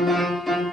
Música